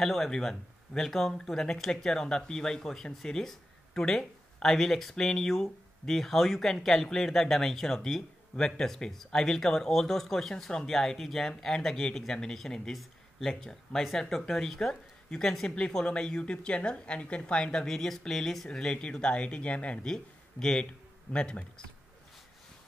Hello everyone. Welcome to the next lecture on the PY question series. Today I will explain you the how you can calculate the dimension of the vector space. I will cover all those questions from the IIT JAM and the GATE examination in this lecture. Myself Dr. Harish Garg. You can simply follow my YouTube channel and you can find the various playlists related to the IIT JAM and the GATE mathematics.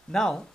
Now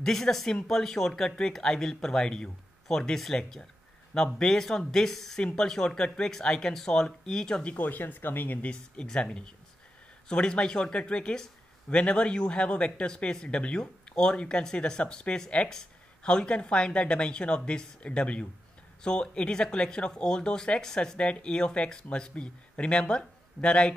this is a simple shortcut trick I will provide you for this lecture. Now based on this simple shortcut tricks, I can solve each of the questions coming in these examinations. So what is my shortcut trick is, whenever you have a vector space W or you can say the subspace X, how you can find the dimension of this W. So it is a collection of all those X such that A of X must be, remember the right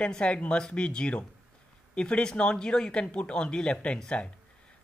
hand side must be 0. If it is non-zero, you can put on the left hand side.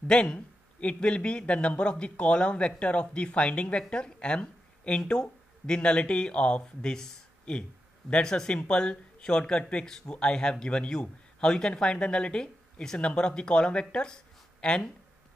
Then it will be the number of the column vector of the finding vector m into the nullity of this A. That's a simple shortcut tricks I have given you. How you can find the nullity? It's the number of the column vectors n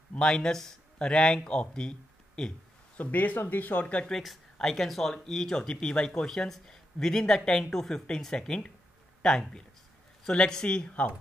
minus rank of the A. So based on these shortcut tricks, I can solve each of the PY questions within the 10 to 15 second time periods. So let's see how.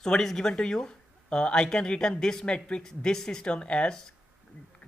So what is given to you? uh, I can return this matrix, this system as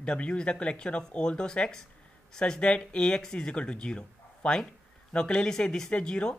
W is the collection of all those X such that AX is equal to 0. Fine. Now clearly say this is a 0.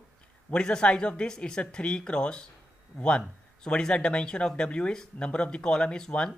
What is the size of this? It's a 3 cross 1. So what is the dimension of W is? Number of the column is 1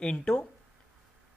into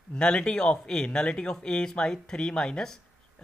nullity of A. Nullity of A is my 3 minus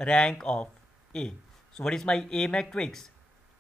rank of A. So what is my A matrix?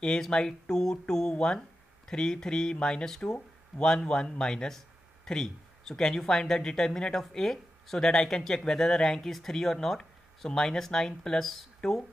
A is my 2, 2, 1, 3, 3 minus 2 1 1 minus 3 so can you find the determinant of a so that I can check whether the rank is 3 or not. So minus 9 plus 2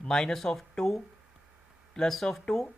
minus of 2 plus of 2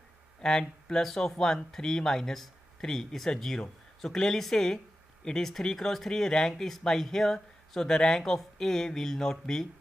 and plus of 1 3 minus 3 is a 0 so clearly say it is 3 cross 3 rank is by here. So the rank of a will not be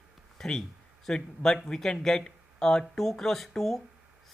3 so it, but we can get a 2 cross 2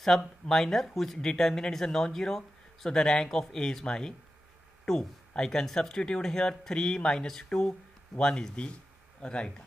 sub minor whose determinant is a non-zero. So the rank of A is my 2. I can substitute here 3 minus 2, 1 is the right answer.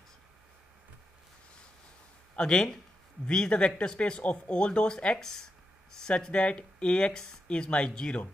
Again, V is the vector space of all those x such that Ax is my 0.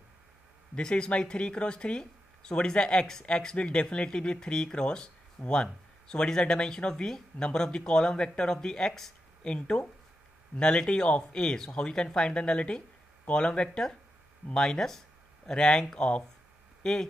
This is my 3 cross 3. So what is the x? x will definitely be 3 cross 1. So what is the dimension of V? Number of the column vector of the x into nullity of A. So how you can find the nullity? Column vector minus rank of A.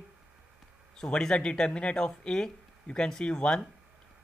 So what is the determinant of A? You can see 1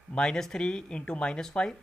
minus 3 into minus 5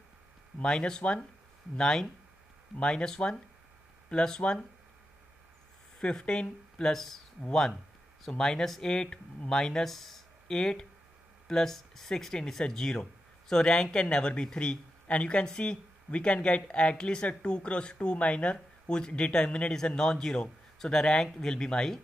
minus 1 9 minus 1 plus 1 15 plus 1. So minus 8 minus 8 plus 16 is a 0. So rank can never be 3 and you can see we can get at least a 2 cross 2 minor whose determinant is a non-zero so the rank will be my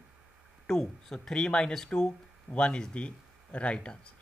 2. So 3 minus 2, 1 is the right answer.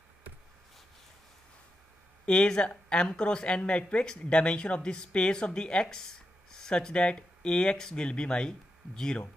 Is m cross n matrix, dimension of the space of the x such that ax will be my 0.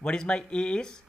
What is my A is?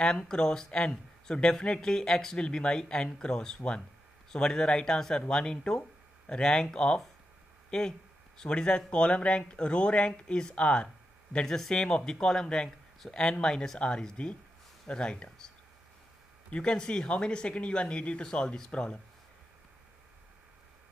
m cross n. So definitely x will be my n cross 1. So what is the right answer? 1 into rank of A. So what is the column rank? Row rank is R. That is the same of the column rank. So n minus r is the right answer. You can see how many seconds you are needed to solve this problem.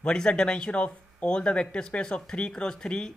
What is the dimension of all the vector space of 3 cross 3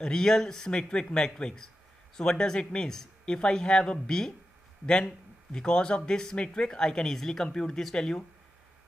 real symmetric matrix? So what does it means? If I have a B, then because of this matrix I can easily compute this value.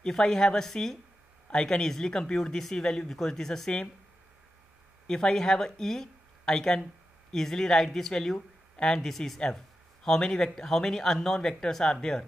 If I have a C, I can easily compute this C value because this is the same. If I have a E, I can easily write this value and this is f. How many vector, how many unknown vectors are there?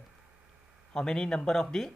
How many number of the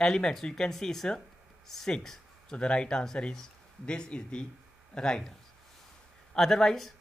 elements? So you can see it's a 6. So the right answer is this is the right answer. Otherwise,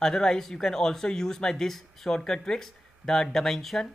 otherwise you can also use my this shortcut tricks. The dimension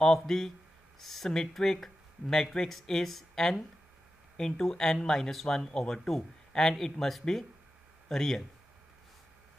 of the symmetric matrix is n into n minus 1 over 2 and it must be real.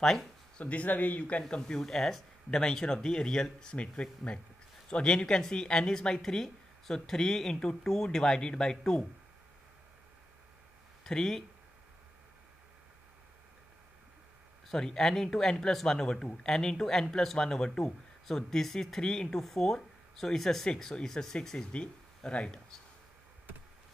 Fine. So this is the way you can compute as dimension of the real symmetric matrix. So again you can see n is my 3. So 3 into 2 divided by 2. 3 sorry n into n plus 1 over 2 n into n plus 1 over 2 so this is 3 into 4 so it's a 6 so it's a 6 is the right answer.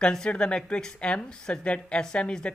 Consider the matrix m such that sm is the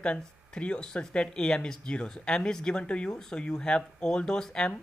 3 such that am is 0 so m is given to you. So you have all those m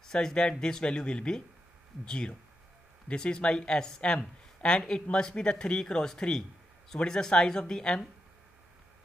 such that this value will be 0 this is my sm and it must be the 3 cross 3 so what is the size of the m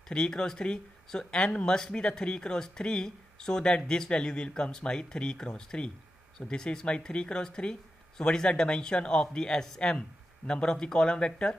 3 cross 3 so n must be the 3 cross 3 so that this value will comes my 3 cross 3. So this is my 3 cross 3. So what is the dimension of the SM? Number of the column vector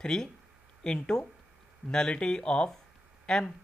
3 into nullity of M.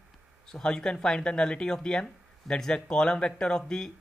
So how you can find the nullity of the M? That is the column vector of the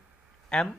M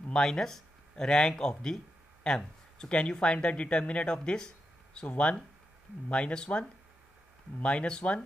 minus rank of the M. So can you find the determinant of this? So 1 minus 1 minus 1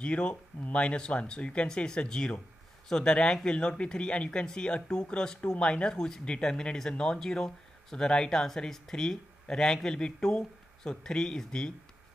0 minus 1 so you can say it's a 0 so the rank will not be 3 and you can see a 2 cross 2 minor whose determinant is a non-zero. So the right answer is 3 rank will be 2 so 3 is the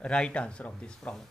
right answer of this problem.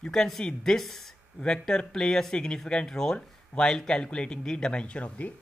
You can see this vector play a significant role while calculating the dimension of the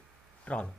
problem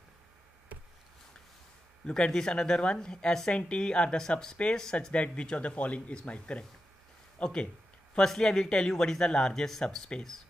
look at this another one s and t are the subspace such that which of the following is my correct okay Firstly, I will tell you what is the largest subspace.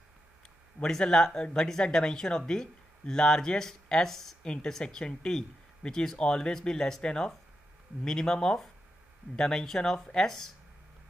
What is the uh, what is the dimension of the largest S intersection T, which is always be less than of minimum of dimension of S,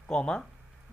comma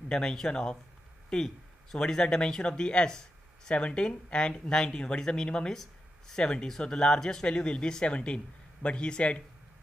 dimension of T. So what is the dimension of the S? 17 and 19. What is the minimum is 70. So the largest value will be 17, but he said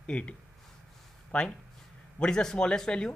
80. Fine. What is the smallest value?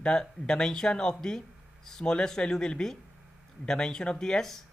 The dimension of the smallest value will be dimension of the S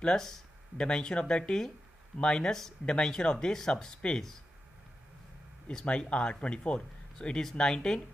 plus dimension of the T minus dimension of the subspace is my R24. So it is 19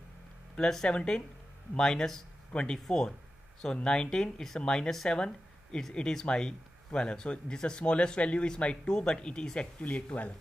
plus 17 minus 24. So 19 is a minus 7, it, is my 12. So this the smallest value is my 2 but it is actually 12.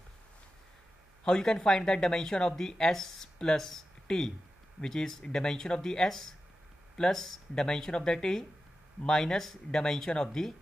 How you can find that dimension of the S plus T which is dimension of the S plus dimension of the T minus dimension of the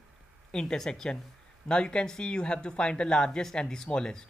intersection. Now you can see you have to find the largest and the smallest.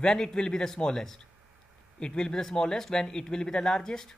When it will be the smallest? It will be the smallest when it will be the largest.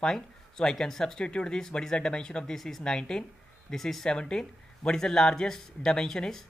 Fine. So I can substitute this. What is the dimension of this is 19. This is 17. What is the largest dimension is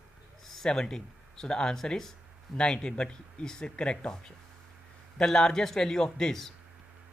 17. So the answer is 19 but is the correct option. The largest value of this.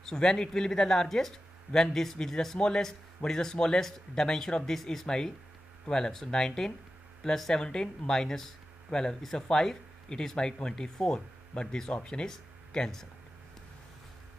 So when it will be the largest? when this will be the smallest? What is the smallest dimension of this is my 12 so 19 plus 17 minus 12 is a 5 it is my 24 but this option is cancelled.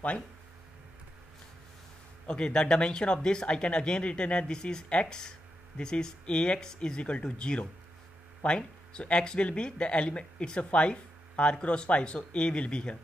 Fine? Okay the dimension of this I can again written as this is x. This is ax is equal to 0 fine so x will be the element it's a 5 r cross 5 so a will be here.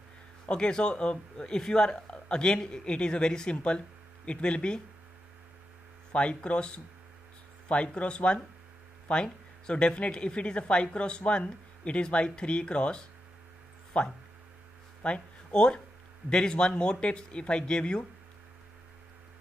Okay so uh, if you are again it is a very simple. It will be 5 cross 5 cross 1 fine. So definitely if it is a 5 cross 1 it is my 3 cross 5 fine. Or there is one more tips if I give you.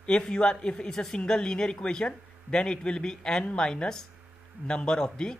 If you are if it's a single linear equation then it will be n minus number of the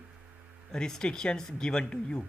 restrictions given to you.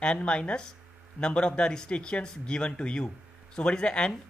N minus number of the restrictions given to you. So what is the n?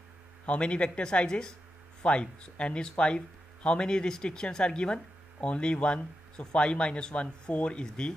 How many vector sizes? 5 so n is 5 how many restrictions are given? Only one. So 5 minus 1 4 is the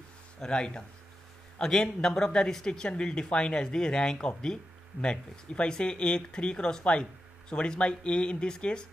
right answer. Again number of the restriction will define as the rank of the matrix. If i say a 3 cross 5 so what is my a in this case?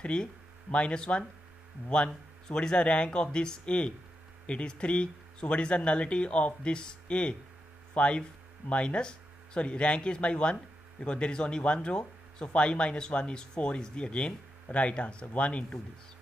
3 minus 1 1 so what is the rank of this a? It is 3 so what is the nullity of this a 5 minus sorry rank is my 1 because there is only one row so 5 minus 1 is 4 is the again right answer 1 into this.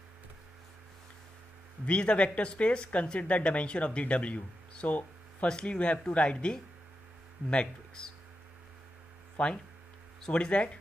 V is the vector space consider the dimension of the W. So firstly we have to write the matrix. Fine. So what is that?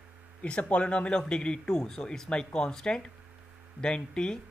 It's a polynomial of degree 2. So it's my constant then t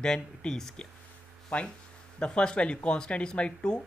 then t square. Fine. The first value constant is my 2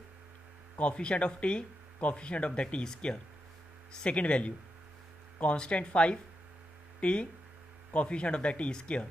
coefficient of t coefficient of the t square. Second value constant 5 t coefficient of the t square.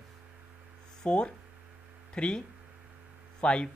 4 3 5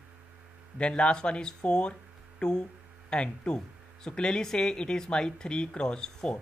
then last one is 4 2 and 2 so clearly say it is my 3 cross 4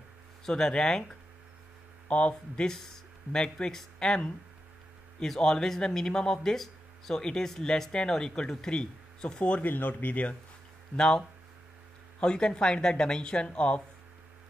so the rank of this matrix M is always the minimum of this so it is less than or equal to 3 so 4 will not be there. Now how you can find the dimension of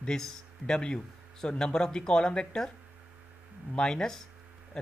this W? So number of the column vector minus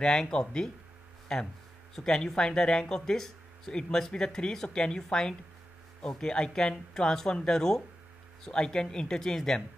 rank of the M. So can you find the rank of this? So it must be the 3 so can you find okay I can transform the row. So I can interchange them.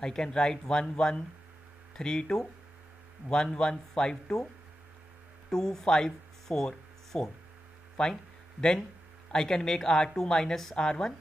I can write 1132 1152 2544 fine. Then I can make R2 minus R1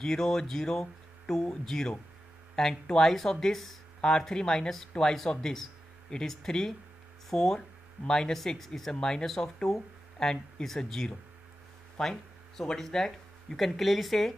0 0 2 0 and twice of this R3 minus twice of this. It is 3 4 minus 6 is a minus of 2 and is a 0 fine. So what is that? You can clearly say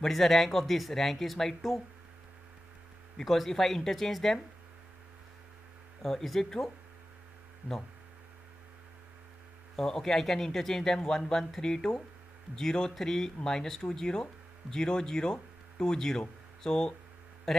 what is the rank of this? Rank is my 2 because if I interchange them uh, is it true? No uh, okay I can interchange them 1 1 3 2 0 3 minus 2 0 0 0 2 0 so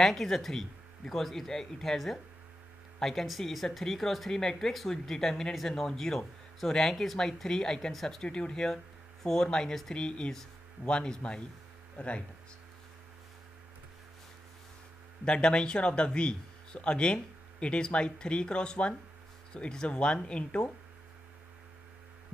rank is a 3 because it, it has a I can see it's a 3 cross 3 matrix whose determinant is a non-zero. So rank is my 3 I can substitute here. 4 minus 3 is 1 is my right the dimension of the V. So again it is my 3 cross 1 so it is a 1 into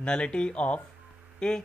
nullity of A.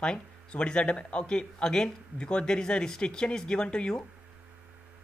Fine. So what is that? Okay again because there is a restriction is given to you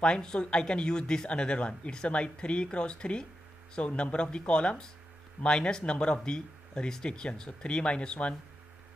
fine. So I can use this another one. It's a my 3 cross 3 so number of the columns minus number of the restriction. So 3 minus 1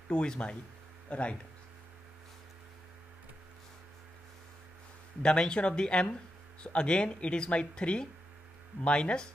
2 is my right. Dimension of the m. So again it is my 3 minus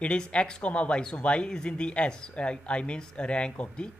it is x comma y. So y is in the s. I, I means rank of the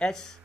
s.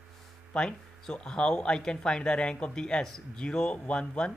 Fine. So how I can find the rank of the s? 0 1 1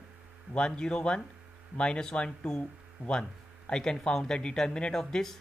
1 0 1 minus 1 2 1 I can found the determinant of this.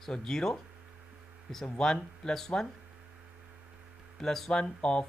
So 0 is a 1 plus 1 plus 1 of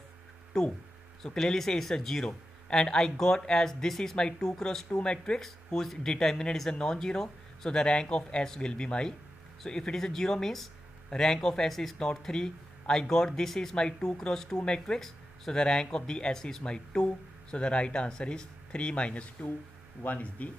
2 so clearly say it's a 0 and I got as this is my 2 cross 2 matrix whose determinant is a non-zero so the rank of S will be my so if it is a 0 means rank of S is not 3 I got this is my 2 cross 2 matrix. So the rank of the S is my 2 so the right answer is 3 minus 2 1 is the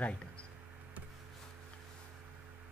right answer.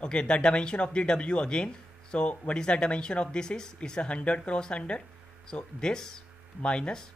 Okay the dimension of the w again. So what is the dimension of this is it's a 100 cross 100 so this minus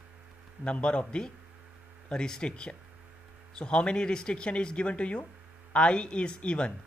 number of the restriction. So how many restriction is given to you i is even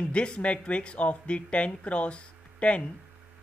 in this matrix of the 10 cross 10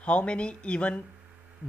how many even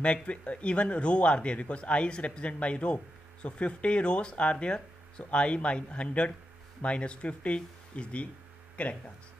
uh, even row are there because i is represent my row so 50 rows are there so I min 100 minus 50 is the correct answer.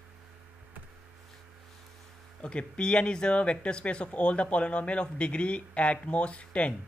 Okay, Pn is a vector space of all the polynomial of degree at most 10.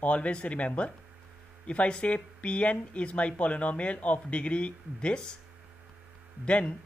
Always remember, if I say Pn is my polynomial of degree this, then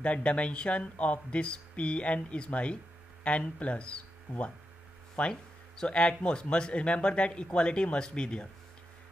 the dimension of this Pn is my n plus 1. Fine. So at most, must remember that equality must be there.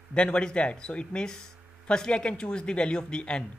Then what is that? So it means Firstly, I can choose the value of the n.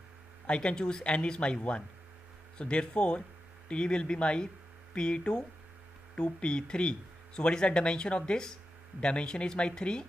I can choose n is my 1. So therefore, t will be my p2 to p3. So what is the dimension of this? Dimension is my 3.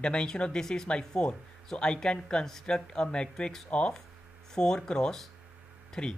Dimension of this is my 4. So I can construct a matrix of 4 cross 3.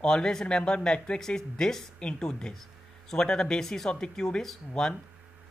Always remember matrix is this into this. So what are the bases of the cube is 1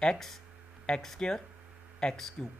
x x square x cube.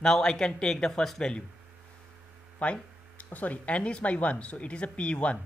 Now I can take the first value fine oh, sorry n is my 1 so it is a p1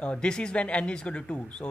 uh, this is when n is equal to 2 so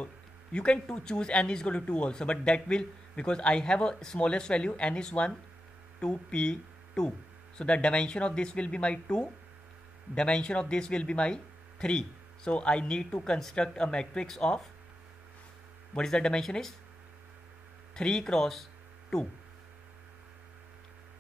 you can to choose n is equal to 2 also but that will because I have a smallest value n is 1 to p2 so the dimension of this will be my 2 dimension of this will be my 3 so I need to construct a matrix of what is the dimension is 3 cross 2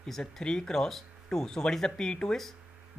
is a 3 cross 2 so what is the p2 is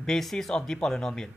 basis of the polynomial.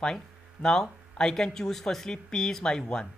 Fine. Now I can choose firstly p is my 1.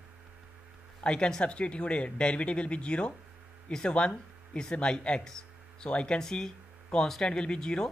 I can substitute here derivative will be 0. is a 1 is my x. So I can see constant will be 0,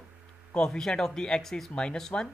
coefficient of the x is minus 1,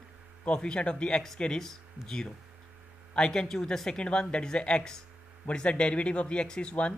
coefficient of the x care is 0. I can choose the second one that is the x. What is the derivative of the x is 1.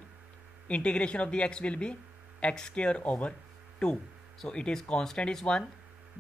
Integration of the x will be x square over 2. So it is constant is 1,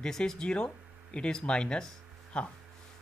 this is 0, it is minus half.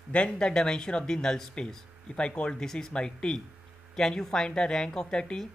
Then the dimension of the null space. If I call this is my t, can you find the rank of the t?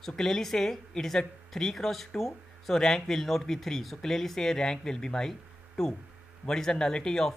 So clearly say it is a 3 cross 2, so rank will not be 3. So clearly say rank will be my 2. What is the nullity of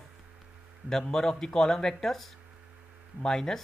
number of the column vectors? Minus.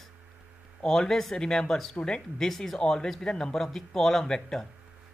Always remember student, this is always be the number of the column vector.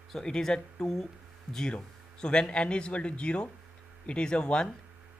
So it is a 2, 0. So when n is equal to 0, it is a 1,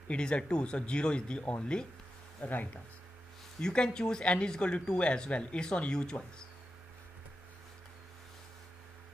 it is a 2. So 0 is the only right answer. You can choose n is equal to 2 as well. It's on you choice.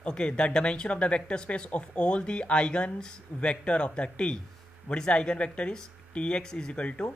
Okay, the dimension of the vector space of all the eigens vector of the t. What is the eigenvector is? tx is equal to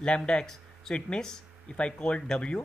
lambda x. So it means if I call w,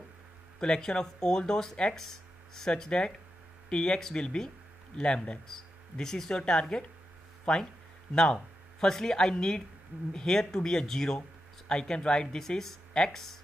collection of all those x such that tx will be lambda x. This is your target. Fine. Now, firstly, I need here to be a 0. So I can write this is x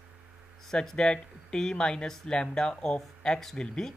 such that t minus lambda of x will be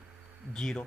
0.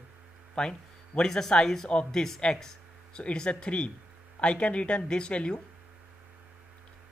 Fine. What is the size of this x? So it is a 3. I can return this value.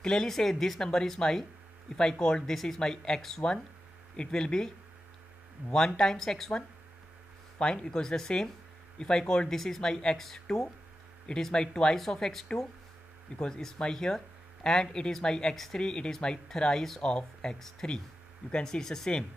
Clearly say this number is my, if I call this is my x1, it will be 1 times x1. Fine, because the same. If I call this is my x2, it is my twice of x2 because it's my here. And it is my x3 it is my thrice of x3 you can see it's the same.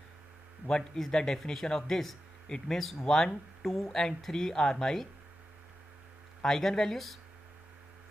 What is the definition of this? It means 1 2 and 3 are my eigenvalues.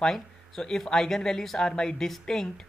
Fine. So if eigenvalues are my distinct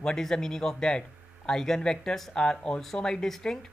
what is the meaning of that? Eigenvectors are also my distinct.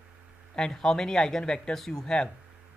And how many eigenvectors you have?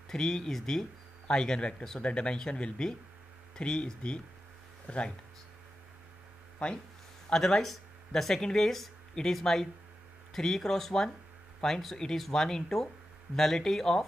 3 is the eigenvector. So the dimension will be 3 is the right. Fine. Otherwise the second way is it is my 3 cross 1 fine. So it is 1 into nullity of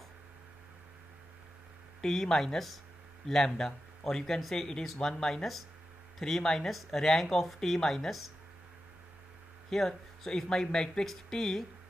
t minus lambda. Or you can say it is 1 minus 3 minus rank of t minus here so if my matrix t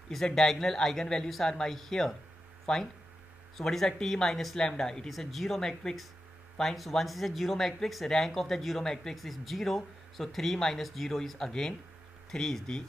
is a diagonal eigenvalues are my here fine so what is a t minus lambda it is a zero matrix fine so once it's a zero matrix rank of the zero matrix is 0 so 3 minus 0 is again 3 is the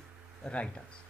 right answer.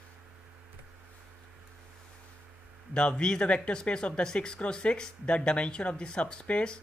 The V is the vector space of the 6 cross 6, the dimension of the subspace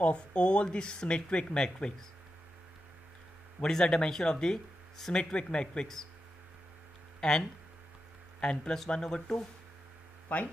of all the symmetric matrix. What is the dimension of the symmetric matrix? N, N plus 1 over 2. Fine?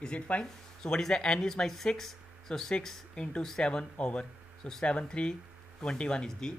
Is it fine? So what is the N is my 6. So 6 into 7 over. So 7, 3, 21 is the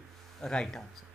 right answer.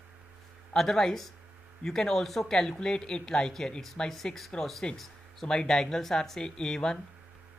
Otherwise, you can also calculate it like here. It's my 6 cross 6. So my diagonals are say A1,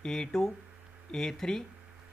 A2, A3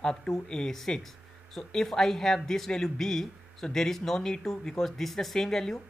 up to A6. So if I have this value B, so there is no need to because this is the same value.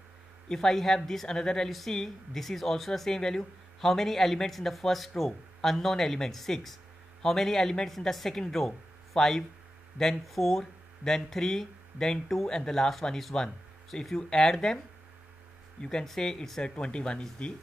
If I have this another value C, this is also the same value. How many elements in the first row? Unknown elements, 6. How many elements in the second row? 5, then 4, then 3, then 2 and the last one is 1. So if you add them, you can say it's a 21 is the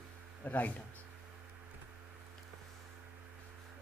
right answer.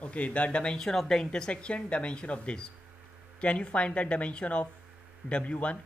Okay, the dimension of the intersection, dimension of this. Can you find the dimension of W1?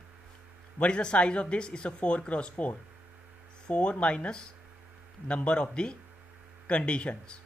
What is the size of this? It's a 4 cross 4. 4 minus number of the conditions.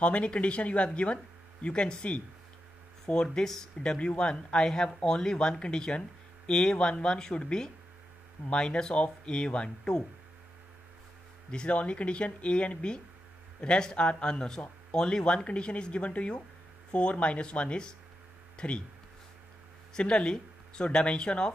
How many conditions you have given? You can see for this W1, I have only one condition a11 should be minus of A12. This is the only condition A and B. Rest are unknown. So only one condition is given to you. 4 minus 1 is 3. Similarly, so dimension of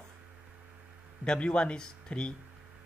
W1 is 3.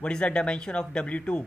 What is the dimension of W2?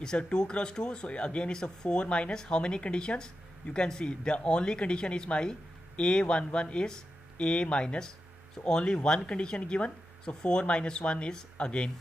It's a 2 cross 2. So again it's a 4 minus how many conditions? You can see the only condition is my A11 is A minus so only one condition given. So 4 minus 1 is again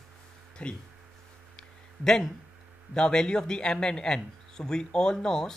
3. Then the value of the m and n. So we all know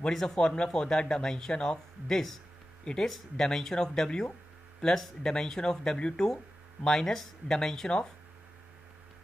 what is the formula for the dimension of this. It is dimension of w plus dimension of W2 minus dimension of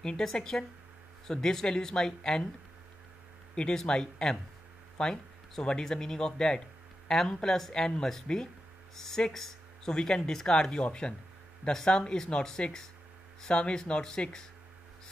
intersection. So this value is my n, it is my m. Fine. So what is the meaning of that? m plus n must be 6. So we can discard the option. The sum is not 6, sum is not 6,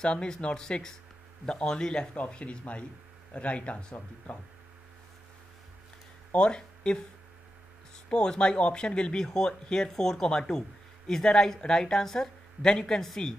sum is not 6. The only left option is my right answer of the problem. Or if suppose my option will be here 4 comma 2 is the right, right answer then you can see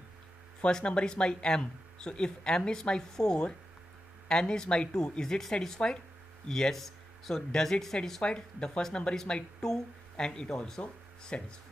first number is my m. So if m is my 4 n is my 2 is it satisfied? Yes. So does it satisfied? The first number is my 2 and it also satisfied.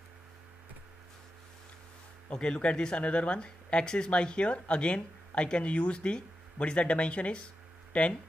Okay look at this another one. X is my here. Again I can use the what is the dimension is? 10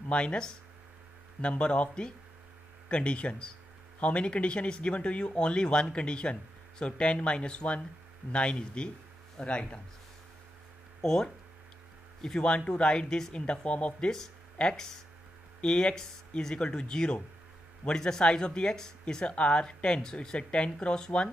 minus number of the conditions. How many condition is given to you? Only one condition. So 10 minus 1 9 is the right answer. Or if you want to write this in the form of this x ax is equal to 0 what is the size of the x? Is a r10 so it's a 10 cross 1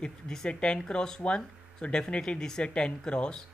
if this is a 10 cross 1 so definitely this is a 10 cross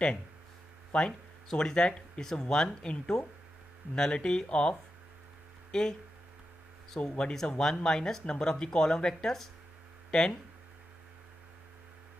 10 fine? So what is that? It's a 1 into nullity of a. So what is a 1 minus number of the column vectors? 10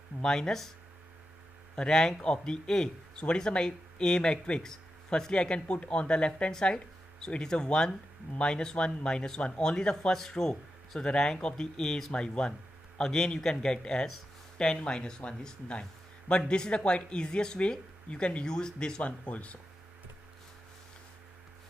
minus rank of the A. So what is my A matrix? Firstly I can put on the left hand side. So it is a 1 minus 1 minus 1 only the first row. So the rank of the A is my 1. Again you can get as 10 minus 1 is 9. But this is the quite easiest way you can use this one also.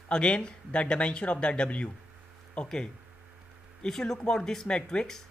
Again the dimension of the W. Okay. If you look about this matrix,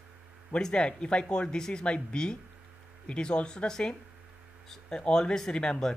what is that? If I call this is my B, it is also the same always remember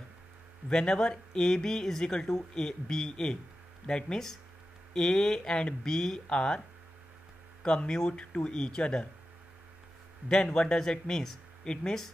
whenever AB is equal to A, BA that means A and B are commute to each other. Then what does it means it means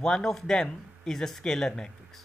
one of them is a scalar matrix.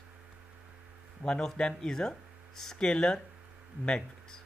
One of them is a scalar matrix.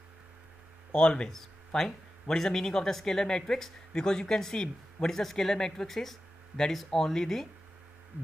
Always. Fine. What is the meaning of the scalar matrix? Because you can see what is the scalar matrix is? That is only the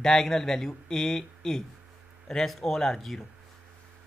diagonal value a a. Rest all are 0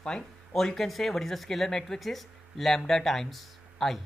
fine? Or you can say what is the scalar matrix is? Lambda times i.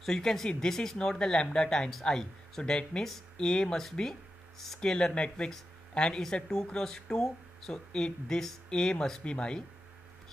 So you can see this is not the lambda times i. So that means a must be scalar matrix and it's a 2 cross 2 so it this a must be my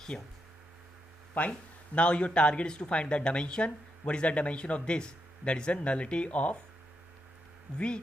here. Fine? Now your target is to find the dimension. What is the dimension of this? That is the nullity of v.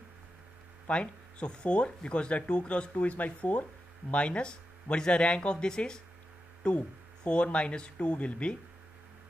Fine so 4 because the 2 cross 2 is my 4 minus what is the rank of this is? 2 4 minus 2 will be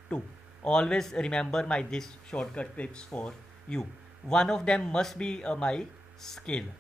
2 always remember my this shortcut tips for you. One of them must be uh, my scalar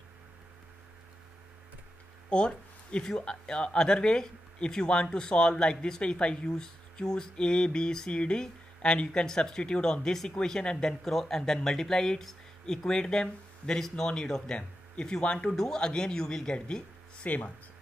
or if you uh, uh, other way if you want to solve like this way if I use choose A B C D and you can substitute on this equation and then cross and then multiply it equate them there is no need of them if you want to do again you will get the same answer.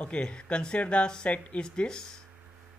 Okay consider the set is this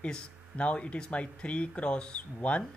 is now it is my 3 cross 1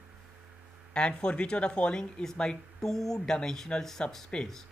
and for which of the following is my two dimensional subspace?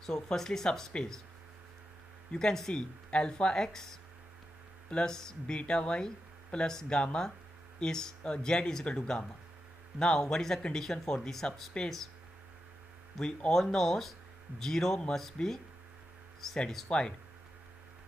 So firstly subspace. You can see alpha x plus beta y plus gamma is uh, z is equal to gamma. Now what is the condition for the subspace we all knows 0 must be satisfied.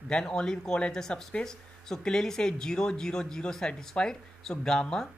Then only we call as the subspace. So clearly say 0 0 0 satisfied. So gamma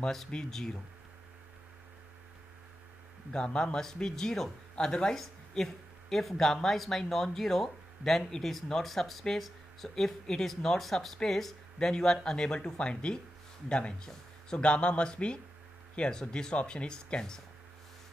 must be 0 gamma must be 0 otherwise if if gamma is my non-zero then it is not subspace. So if it is not subspace then you are unable to find the dimension. So gamma must be here. So this option is cancelled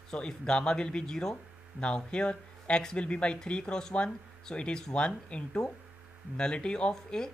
so if gamma will be 0, now here x will be my 3 cross 1. So it is 1 into nullity of A.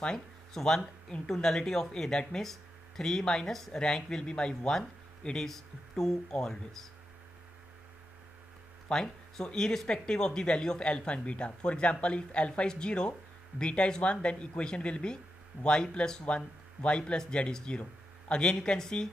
Fine. So 1 into nullity of A that means 3 minus rank will be my 1. It is 2 always. Fine. So irrespective of the value of alpha and beta. For example, if alpha is 0, beta is 1, then equation will be y plus 1, y plus z is 0. Again you can see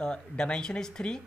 uh, dimension is 3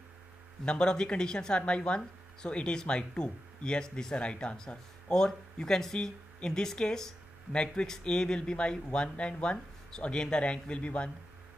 number of the conditions are my 1 so it is my 2 yes this is the right answer. Or you can see in this case matrix A will be my 1 and 1 so again the rank will be 1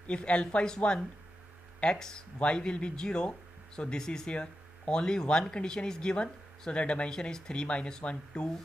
if alpha is 1 x y will be 0 so this is here. Only one condition is given so the dimension is 3 minus 1 2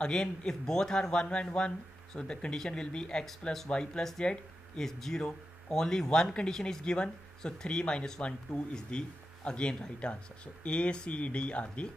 again if both are 1 and 1 so the condition will be x plus y plus z is 0 only one condition is given so 3 minus 1 2 is the again right answer. So a c d are the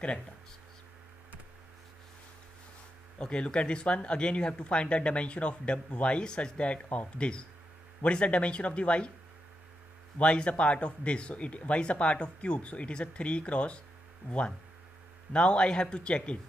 correct answers. Okay look at this one. Again you have to find the dimension of the y such that of this. What is the dimension of the y? Y is a part of this. So it y is a part of cube. So it is a 3 cross 1 now i have to check it.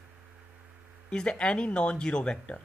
Is there any non-zero vector?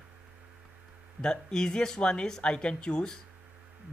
The easiest one is i can choose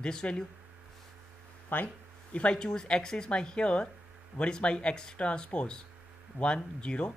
this value fine. If i choose x is my here what is my x transpose 1 0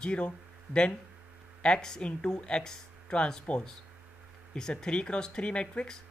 0 then x into x transpose. Is a 3 cross 3 matrix.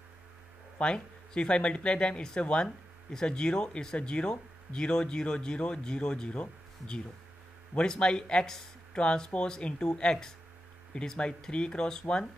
Fine. So if i multiply them it's a 1 it's a 0 it's a 0 0 0 0 0 0 0 what is my x transpose into x? It is my 3 cross 1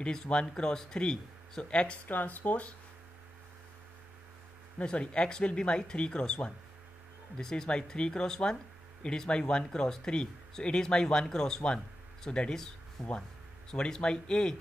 it is 1 cross 3 so x transpose no sorry x will be my 3 cross 1 this is my 3 cross 1 it is my 1 cross 3 so it is my 1 cross 1 so that is 1 so what is my a?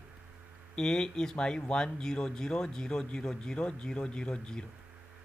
A is my 1 0 0 0 0 0 0 0 0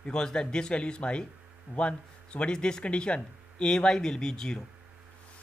because that this value is my 1 so what is this condition? Ay will be 0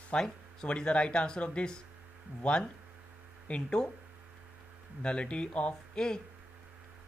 fine. So what is the right answer of this? 1 into nullity of a.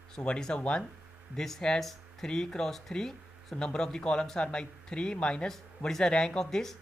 So what is the 1 this has 3 cross 3 so number of the columns are my 3 minus. What is the rank of this?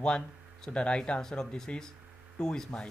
1 so the right answer of this is 2 is my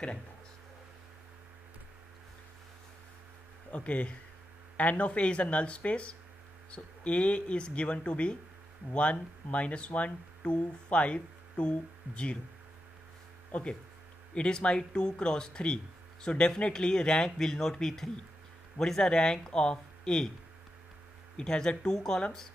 correct answer. Okay. N of a is a null space. So a is given to be 1 minus 1 2 5 2 0 okay. It is my 2 cross 3 so definitely rank will not be 3 what is the rank of a it has a two columns.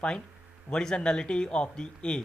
Fine. What is the nullity of the a?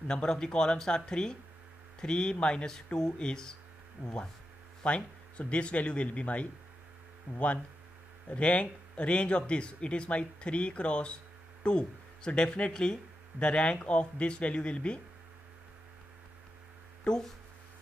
Number of the columns are 3 3 minus 2 is 1 fine. So this value will be my 1 rank range of this. It is my 3 cross 2 so definitely the rank of this value will be 2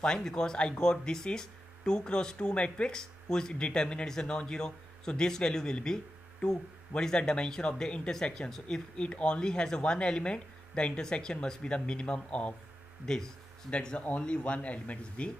fine. Because I got this is 2 cross 2 matrix whose determinant is a non-zero. So this value will be 2 what is the dimension of the intersection. So if it only has a one element the intersection must be the minimum of this. So that is the only one element is the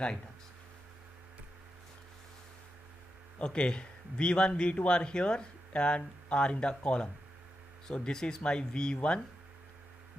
right answer. Okay v1 v2 are here and are in the column. So this is my v1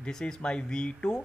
this is my v2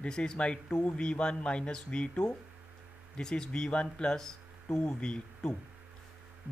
this is my 2v1 minus v2 this is v1 plus 2v2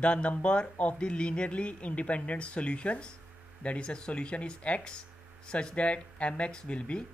the number of the linearly independent solutions that is a solution is x such that mx will be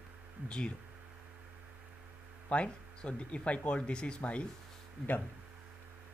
0 fine? So the, if I call this is my w.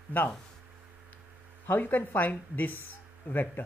Now how you can find this vector?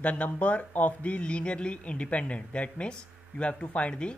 The number of the linearly independent that means you have to find the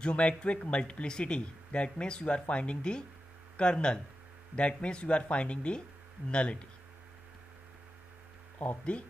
geometric multiplicity that means you are finding the kernel that means you are finding the nullity of the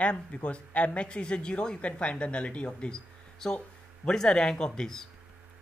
m because mx is a 0 you can find the nullity of this. So what is the rank of this?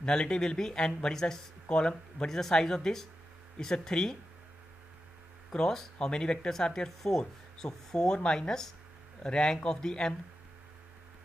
Nullity will be and what is the column what is the size of this? Is a 3 cross. How many vectors are there? 4 so 4 minus rank of the m.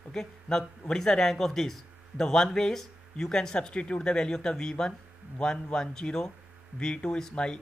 Okay? Now what is the rank of this? The one way is you can substitute the value of the v1 1 1 0 v2 is my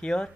here.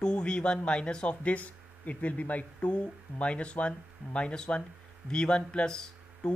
2 v1 minus of this it will be my 2 minus 1 minus 1 v1 plus 2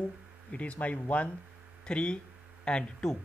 it is my 1 3 and 2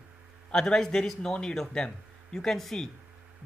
otherwise there is no need of them. You can see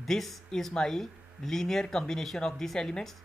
this is my linear combination of these elements.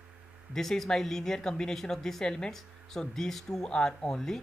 This is my linear combination of these elements. So these two are only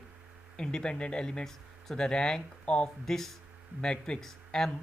independent elements. So the rank of this matrix m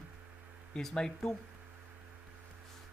is my 2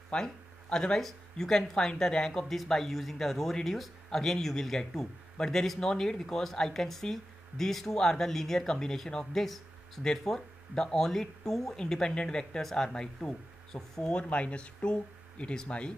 fine otherwise you can find the rank of this by using the row reduce. Again you will get 2 but there is no need because I can see these two are the linear combination of this. So therefore the only two independent vectors are my 2 so 4 minus 2 it is my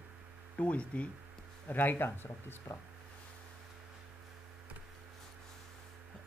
2 is the right answer of this problem.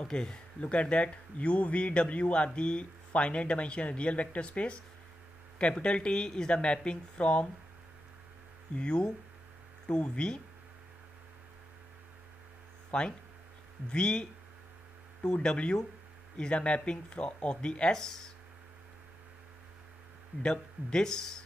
Okay look at that. U v w are the finite dimension real vector space. Capital T is the mapping from u to v fine. v to w is the mapping from of the s this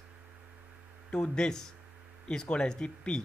to this is called as the p.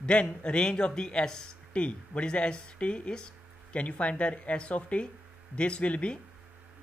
Then range of the st what is the st is? Can you find the s of t? This will be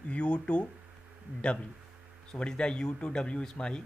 u to w. So what is the u to w is my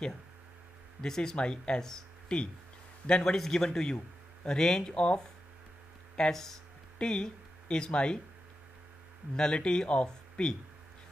here this is my st then what is given to you? Range of st is my nullity of p.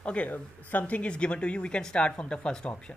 Okay uh, something is given to you. We can start from the first option.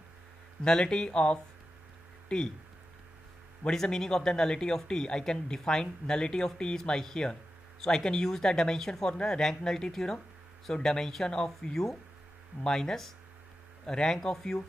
Nullity of t. What is the meaning of the nullity of t? I can define nullity of t is my here. So i can use the dimension for the rank nullity theorem. So dimension of u minus rank of u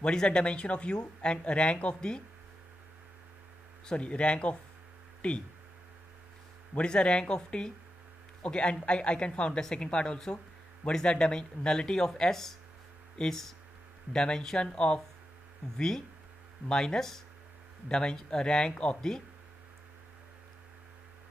what is the dimension of u and rank of the sorry rank of t? What is the rank of t? Okay and I, I can found the second part also. What is the nullity of S? Is dimension of V minus dimension uh, rank of the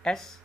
S?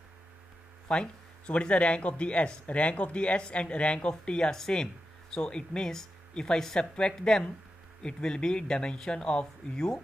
Fine. So what is the rank of the S? Rank of the S and rank of T are same. So it means if I subtract them it will be dimension of U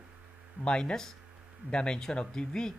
minus dimension of the V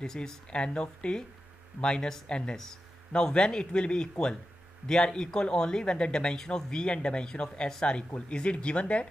this is N of T minus NS now when it will be equal? They are equal only when the dimension of V and dimension of S are equal. Is it given that?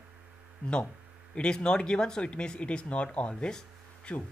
No. It is not given so it means it is not always true.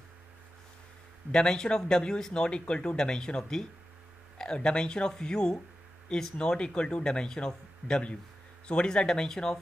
Dimension of W is not equal to dimension of the uh, dimension of U is not equal to dimension of W. So what is the dimension of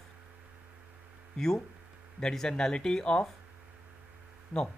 U? That is a nullity of no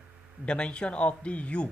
dimension of the U.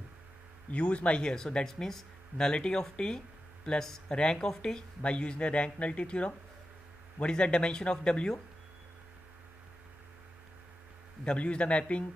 U is my here so that means nullity of T plus rank of t by using the rank nullity theorem. What is the dimension of W? W is the mapping,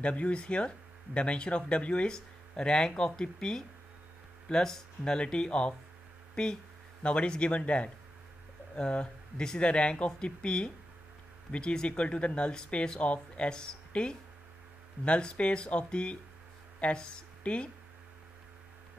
W is here, dimension of W is rank of the P plus nullity of P. Now what is given that? Uh, this is the rank of the P which is equal to the null space of ST, null space of the ST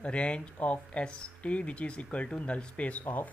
range of st which is equal to null space of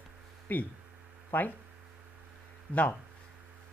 p. Fine? Now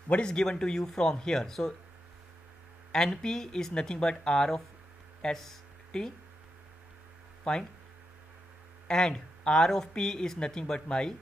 what is given to you from here? So np is nothing but r of st fine? And r of p is nothing but my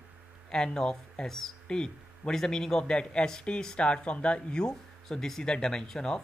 n of st what is the meaning of that? St start from the u. So this is the dimension of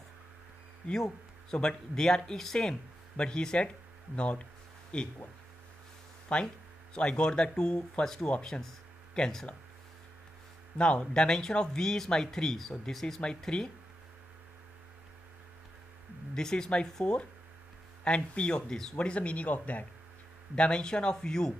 u. So but they are same. But he said not equal. Fine? So I got the two first two options. Cancel out. Now dimension of V is my 3 so this is my 3 this is my 4 and P of this. What is the meaning of that? Dimension of U.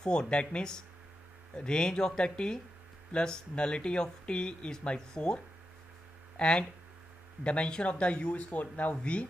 4 that means range of the T plus nullity of T is my 4 and dimension of the U is 4 now V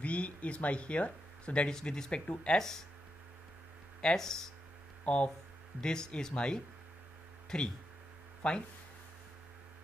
V is my here. So that is with respect to S. S of this is my 3 fine.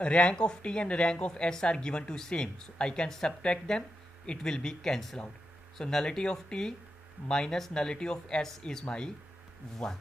Rank of T and rank of S are given to same. So I can subtract them. It will be cancel out. So nullity of T minus nullity of S is my 1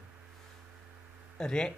Re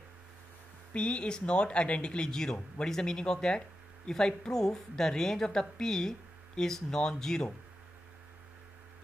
P is not identically 0 what is the meaning of that? If I prove the range of the P is non-zero.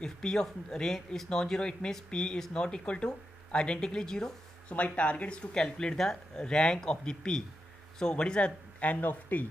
If p of range is non-zero it means p is not equal to identically 0 so my target is to calculate the rank of the p. So what is the n of t?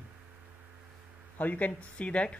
How you can see that?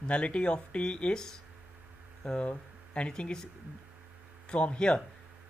Nullity of t is uh, anything is from here.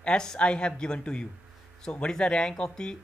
S i have given to you. So what is the rank of the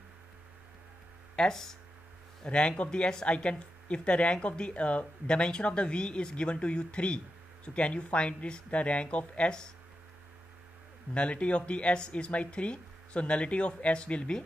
s rank of the s i can if the rank of the uh, dimension of the v is given to you 3 so can you find this the rank of S? nullity of the s is my 3 so nullity of s will be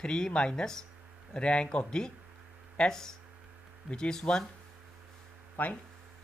3 minus rank of the s which is 1 fine.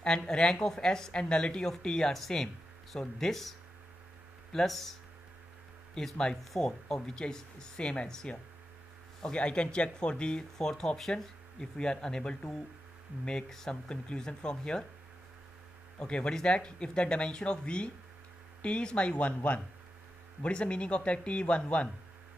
And rank of s and nullity of t are same. So this plus is my 4 or which is same as here okay I can check for the fourth option if we are unable to make some conclusion from here. Okay what is that? If the dimension of v t is my 1 1 what is the meaning of that t 1 1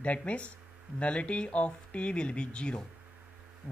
that means nullity of t will be 0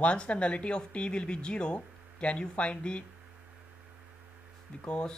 once the nullity of t will be 0 can you find the because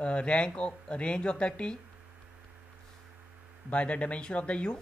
uh, rank of uh, range of the t by the dimension of the u?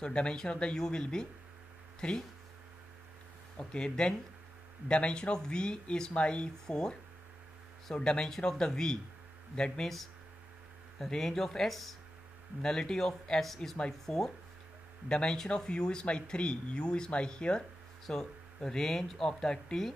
So dimension of the u will be 3 okay then dimension of v is my 4 so dimension of the v that means range of s nullity of s is my 4 dimension of u is my 3 u is my here. So range of the t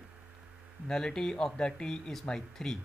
nullity of the t is my 3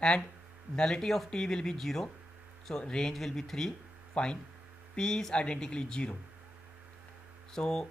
and nullity of t will be 0 so range will be 3 fine. P is identically 0 so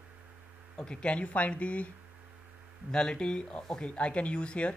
okay can you find the nullity? Okay I can use here.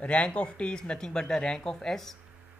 Rank of t is nothing but the rank of s.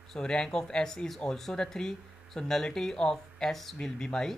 So rank of s is also the 3 so nullity of s will be my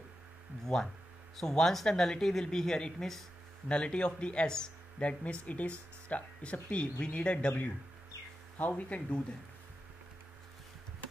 1 so once the nullity will be here it means nullity of the s. That means it is it's a p. We need a w. How we can do that?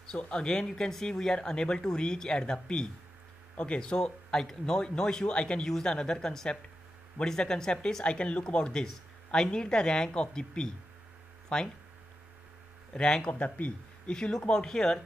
So again you can see we are unable to reach at the p. Okay so i no no issue. I can use another concept what is the concept is i can look about this I need the rank of the P. Fine. Rank of the P. If you look about here,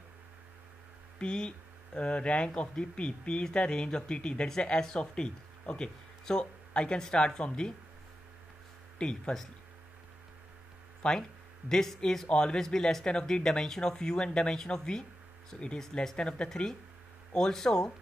P uh, rank of the P. P is the range of the T. That is the S of T. Okay. So I can start from the T firstly. Fine. This is always be less than of the dimension of U and dimension of V. So it is less than of the 3. Also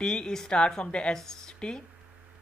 T is start from the ST.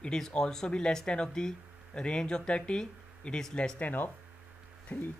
It is also be less than of the range of the T it is less than of 3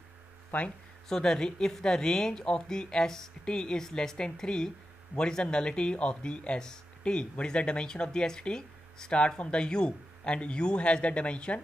fine. So the if the range of the st is less than 3 what is the nullity of the st what is the dimension of the st start from the u. And u has the dimension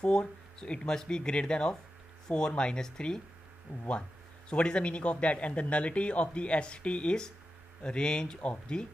4 so it must be greater than of 4 minus 3 1 so what is the meaning of that? And the nullity of the st is range of the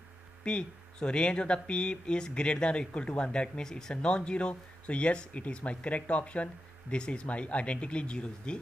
p so range of the p is greater than or equal to 1 that means it's a non-zero. So yes it is my correct option. This is my identically 0 is the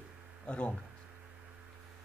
wrong answer.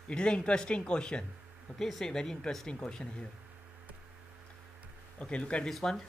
It is an interesting question. Okay a very interesting question here. Okay look at this one.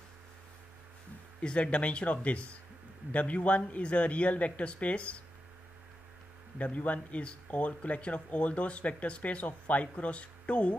Is the dimension of this. W1 is a real vector space. W1 is all collection of all those vector space of 5 cross 2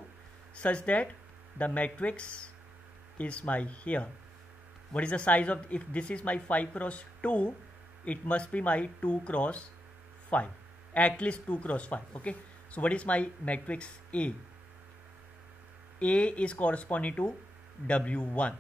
such that the matrix is my here. What is the size of if this is my 5 cross 2 it must be my 2 cross 5 at least 2 cross 5 okay? So what is my matrix A? A is corresponding to W1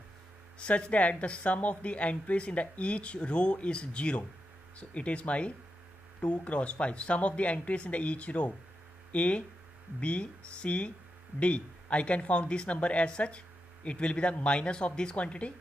such that the sum of the entries in the each row is 0 so it is my 2 cross 5 sum of the entries in the each row. A B C D. I can found this number as such it will be the minus of this quantity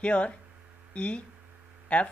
here E F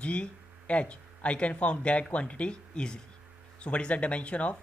G, H. I can found that quantity easily. So what is the dimension of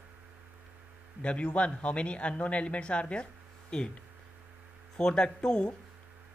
W1? How many unknown elements are there? 8. For the 2,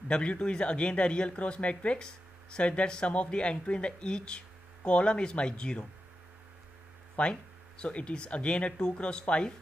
W2 is again the real cross matrix such that sum of the entry in the each column is my 0. Fine. So it is again a 2 cross 5.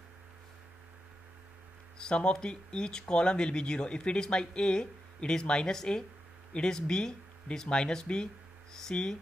Sum of the each column will be 0. If it is my A, it is minus A. It is B, it is minus B. C,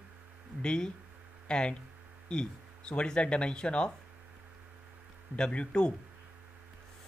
D and E. So what is the dimension of W2?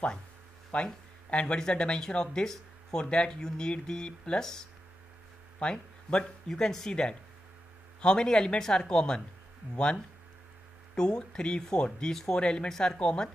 5. Fine. And what is the dimension of this? For that you need the plus. Fine. But you can see that how many elements are common? 1, 2, 3, 4. These 4 elements are common.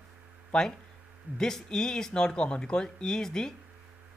Fine this E is not common because E is the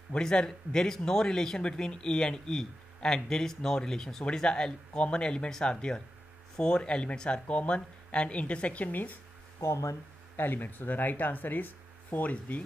what is the there is no relation between A and E and there is no relation. So what is the el common elements are there? Four elements are common and intersection means common element. So the right answer is 4 is the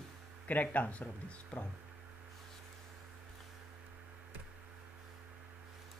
correct answer of this problem.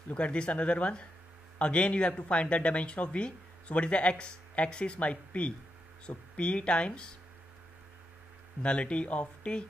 Look at this another one. Again you have to find the dimension of V. So what is the X? X is my P. So P times nullity of t.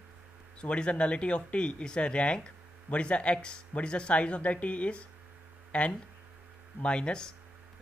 So what is the nullity of t? Is a rank. What is the x? What is the size of the t is? N minus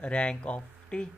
rank of t.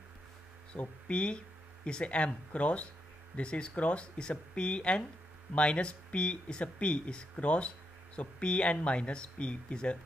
So p is a m cross. This is cross. Is a pn minus p is a p is cross. So pn minus p is a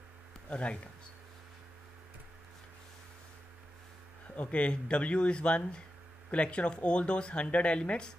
right answer. Okay w is one collection of all those 100 elements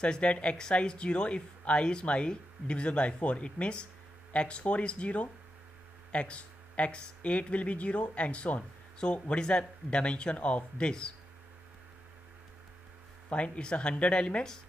such that xi is 0 if i is my divisible by 4 it means x4 is 0 x x8 will be 0 and so on. So what is the dimension of this? Fine it's a 100 elements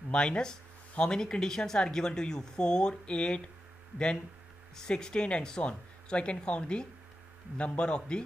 minus how many conditions are given to you? 4 8 then 16 and so on. So i can found the number of the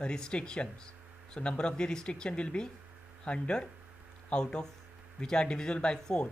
restrictions. So number of the restriction will be 100 out of which are divisible by 4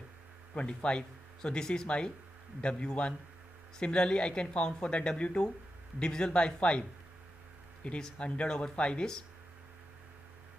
25 so this is my w1 similarly i can found for the w2 divisible by 5 it is 100 over 5 is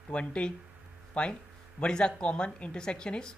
20 fine. What is the common intersection is?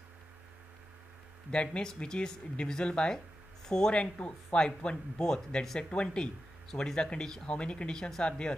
That means which is divisible by 4 and 2 5 20, both. That is a 20 so what is the condition how many conditions are there?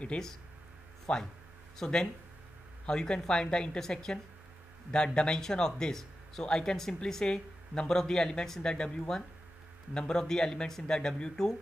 It is 5 so then how you can find the intersection the dimension of this. So I can simply say number of the elements in the W1 number of the elements in the W2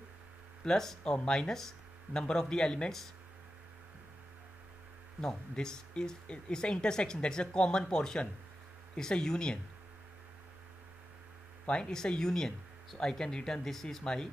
plus or minus number of the elements. No this is it's an intersection. That is a common portion. It's a union. Fine? It's a union. So I can return this is my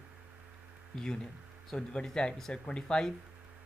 union. So what is that? It's a 25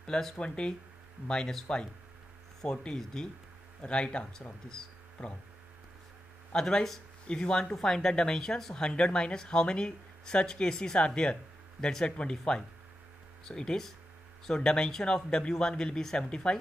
plus 20 minus 5 40 is the right answer of this Otherwise, if you want to find the dimensions, 100 minus how many such cases are there? That's at 25. So it is. So dimension of W1 will be 75.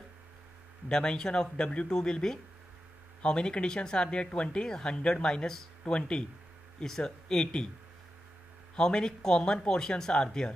Dimension of W2 will be how many conditions are there? 20. 100 minus 20 is uh, 80. How many common portions are there?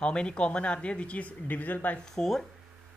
How many common are there which is divisible by 4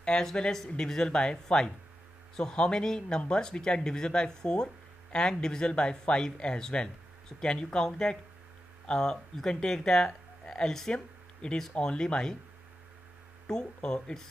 as well as divisible by 5? So how many numbers which are divisible by 4 and divisible by 5 as well. So can you count that? Uh, you can take the LCM. It is only my 2. Uh, it's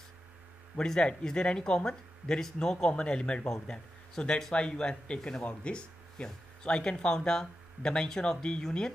what is that? Is there any common? There is no common element about that. So that's why you have taken about this here. So I can found the dimension of the union.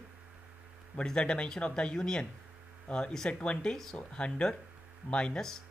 What is the dimension of the union? Uh, is at 20. So 100 minus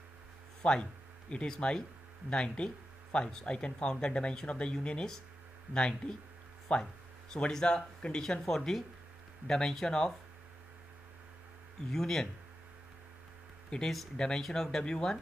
5. It is my 90 5 so I can found the dimension of the union is 95 so what is the condition for the dimension of union? It is dimension of w1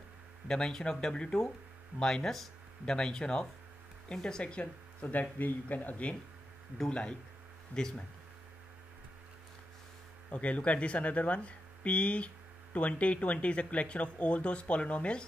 dimension of w2 minus dimension of intersection. So that way you can again do like this method okay look at this another one. P 2020 is a collection of all those polynomials.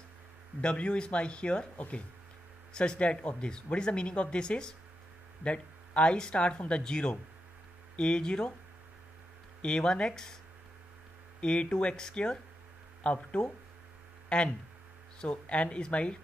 W is my here. Okay such that of this. What is the meaning of this is that i start from the 0 a0 a1x a2x square up to n. So n is my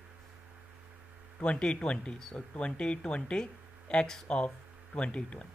2020 so 2020 x of 2020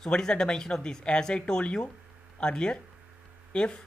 so what is the dimension of this? As i told you earlier if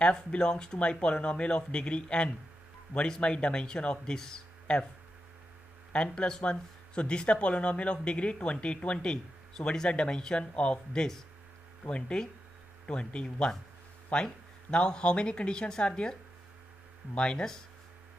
f belongs to my polynomial of degree n what is my dimension of this f n plus 1 so this is the polynomial of degree 20 20 so what is the dimension of this? 20 21 fine. Now how many conditions are there? Minus.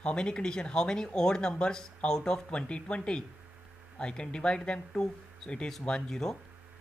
How many condition how many odd numbers out of 20 20 I can divide them 2 so it is 1 0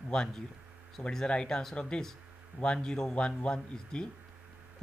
1 0 so what is the right answer of this? 1 0 1 1 is the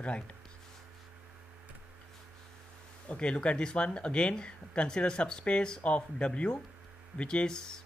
right okay look at this one. Again consider subspace of w which is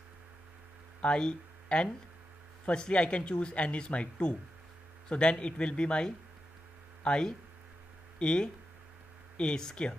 i n. Firstly i can choose n is my 2 so then it will be my i a a square.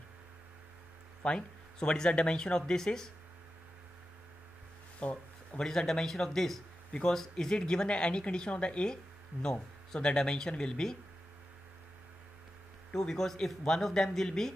Fine. So what is the dimension of this is? Oh, what is the dimension of this? Because is it given any condition of the a? No. So the dimension will be 2 because if one of them will be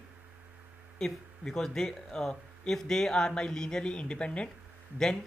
if because they uh, if they are my linearly independent then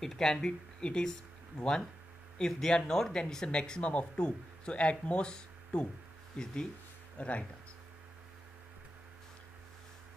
it can be it is 1 if they are not then it's a maximum of 2 so at most 2 is the right answer.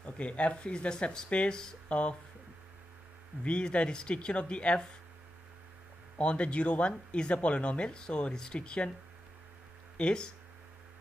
Okay f is the subspace of v is the restriction of the f on the 0 1 is a polynomial. So restriction is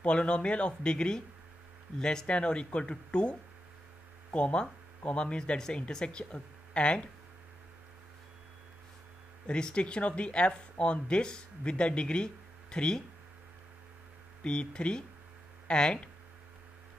polynomial of degree less than or equal to 2 comma comma means that is the intersection uh, and restriction of the f on this with the degree 3 p3 and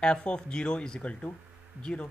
f of 0 is equal to 0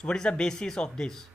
so what is the basis of this?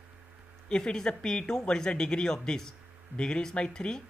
If it is a p2 what is the degree of this? Degree is my 3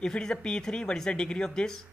if it is a p3 what is the degree of this?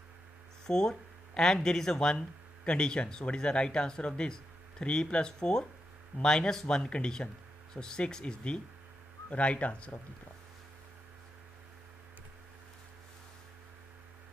4 and there is a 1 condition. So what is the right answer of this? 3 plus 4 minus 1 condition. So 6 is the right answer of the problem.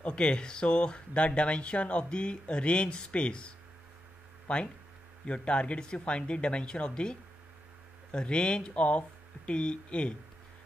Okay so the dimension of the range space. Find your target is to find the dimension of the range of TA.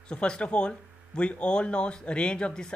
So first of all we all know range of this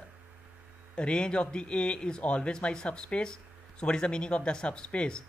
range of the A is always my subspace. So what is the meaning of the subspace?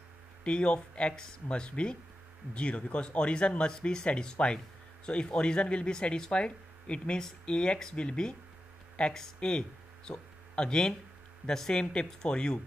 T of X must be 0 because origin must be satisfied. So if origin will be satisfied it means AX will be XA so again the same tips for you.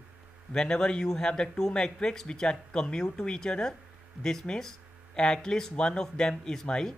Whenever you have the two matrix which are commute to each other this means at least one of them is my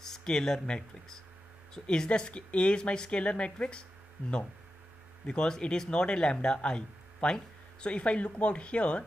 scalar matrix. So is the a is my scalar matrix? No because it is not a lambda i. Fine. So if i look about here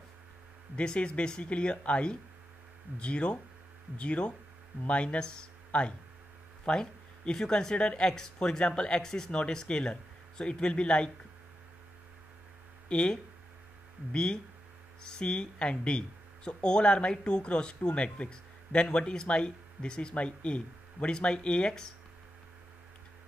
this is basically a i 0 0 minus i fine if you consider x for example x is not a scalar so it will be like a, B, C and D. So all are my 2 cross 2 matrix. Then what is my, this is my A. What is my AX?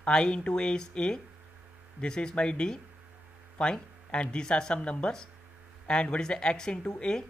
I into A is A. This is my D. Fine. And these are some numbers. And what is the X into A?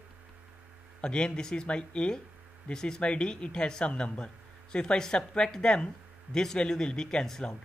Again, this is my A. This is my D. It has some number. So if I subtract them, this value will be cancelled out.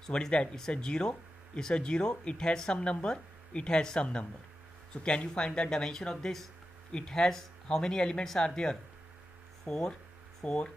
So what is that? It's a 0. It's a 0. It has some number it has some number so can you find the dimension of this it has how many elements are there 4 4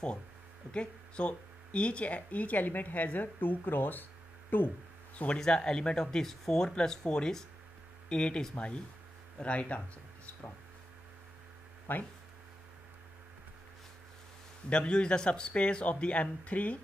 4 okay so each each element has a 2 cross 2 so what is the element of this 4 plus 4 is 8 is my right answer this problem fine. W is the subspace of the M3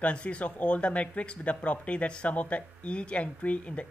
consists of all the matrix with the property that sum of the each entry in the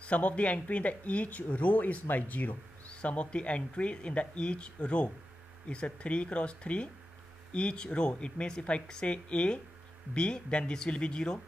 sum of the entry in the each row is my 0 sum of the entries in the each row is a 3 cross 3 each row it means if I say A B then this will be 0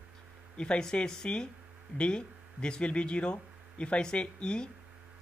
if I say C D this will be 0 if I say E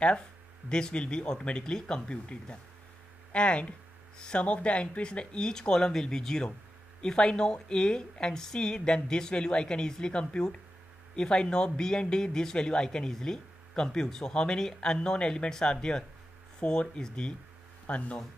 F this will be automatically computed then and sum of the entries in the each column will be 0 if I know A and C then this value I can easily compute if I know B and D, this value I can easily compute. So how many unknown elements are there? 4 is the unknown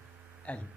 elements.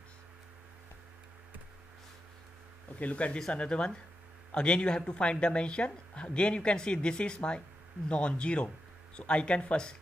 Okay, look at this another one. Again, you have to find dimension. Again, you can see this is my non-zero. So I can first,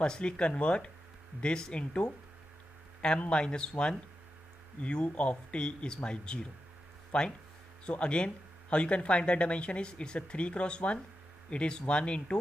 firstly convert this into m minus 1 u of t is my 0. Fine. So again, how you can find the dimension is it's a 3 cross 1 it is 1 into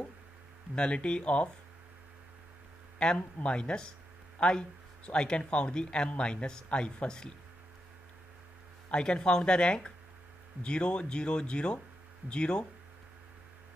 nullity of m minus i so i can found the m minus i firstly i can found the rank 0 0 0 0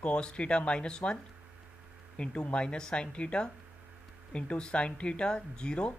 cos theta minus 1 into minus sine theta into sine theta 0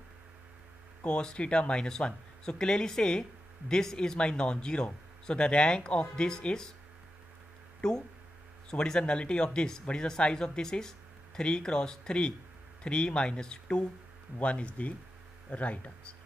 cos theta minus 1 so clearly say this is my non-zero so the rank of this is 2 so what is the nullity of this? What is the size of this is? 3 cross 3. 3 minus 2. 1 is the right answer.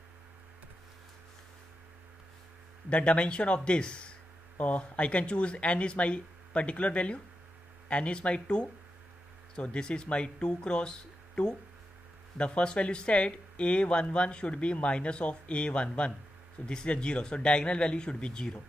The dimension of this, uh, I can choose n is my particular value. n is my 2. So this is my 2 cross 2. The first value said a11 should be minus of a11 so this is a 0 so diagonal value should be 0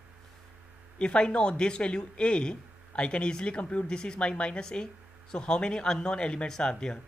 if I know this value a I can easily compute this is my minus a. So how many unknown elements are there?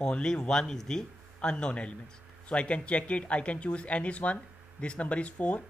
Only one is the unknown elements. So I can check it. I can choose n is 1 this number is 4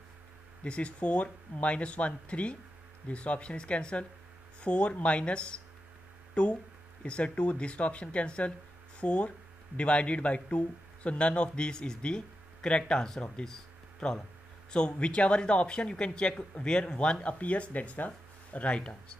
this is 4 minus 1 3 this option is cancelled. 4 minus 2 is a 2 this option cancelled. 4 divided by 2 so none of these is the correct answer of this problem. So whichever is the option you can check where 1 appears. That's the right answer.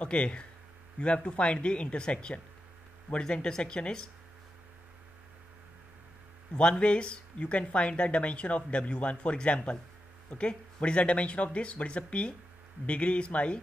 Okay. You have to find the intersection. What is the intersection is? One way is you can find the dimension of w1 for example. Okay. What is the dimension of this? What is the p? Degree is my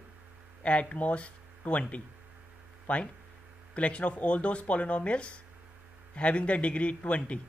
at most 20 fine collection of all those polynomials having the degree 20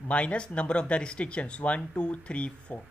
minus number of the restrictions 1 2 3 4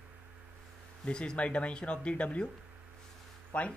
this is my dimension of the w. Fine.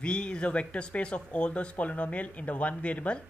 V is a vector space of all those polynomial in the one variable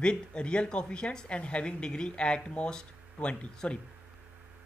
with real coefficients and having degree at most 20 sorry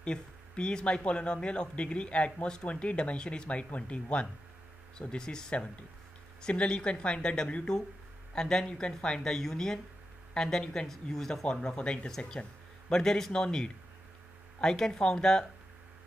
if p is my polynomial of degree at most 20 dimension is my 21 so this is 70 similarly you can find the w2 and then you can find the union and then you can use the formula for the intersection. But there is no need. I can found the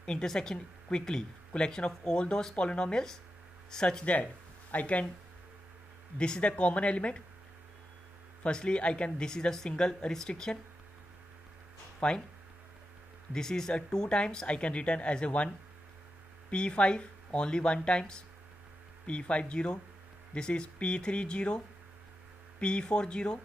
intersection quickly. Collection of all those polynomials such that i can this is the common element. Firstly I can this is a single restriction. Fine. This is a 2 times. I can return as a 1 P5 only 1 times. P50 this is P30 P40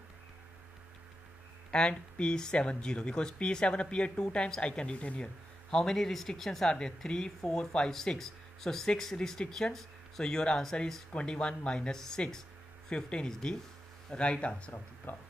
and P70 because P7 appeared 2 times I can return here how many restrictions are there 3 4 5 6 so 6 restrictions so your answer is 21 minus 6 15 is the right answer of the problem.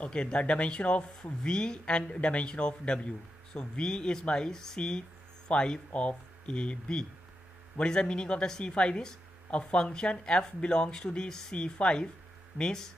Okay, the dimension of V and dimension of W. So V is my C5 of AB. What is the meaning of the C5 is? A function f belongs to the C5 means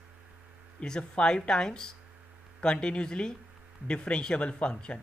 it is a 5 times continuously differentiable function.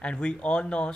And we all know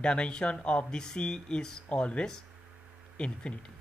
dimension of the C is always infinity.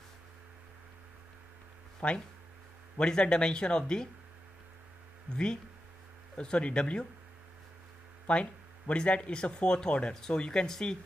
Fine. What is the dimension of the v? Uh, sorry w. Fine. What is that? It's a fourth order. So you can see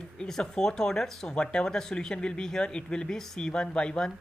if it is a fourth order so whatever the solution will be here it will be c1 y1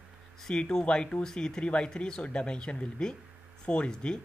c2 y2 c3 y3 so dimension will be 4 is the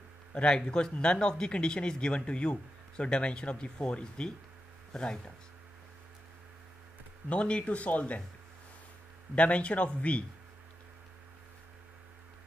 right because none of the condition is given to you so dimension of the 4 is the right answer. No need to solve them. Dimension of v.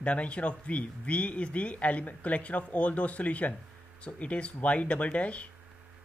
Dimension of v. V is the element collection of all those solution. So it is y double dash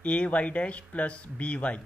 a y dash plus by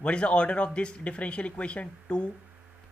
what is the order of this differential equation? 2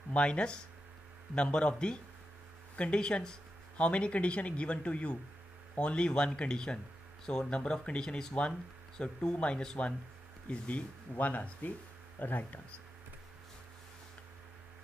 minus number of the conditions. How many condition is given to you? Only one condition. So number of condition is 1 so 2 minus 1 is the 1 as the right answer.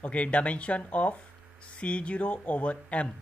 Okay dimension of c0 over m.